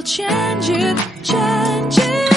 will change it, change it.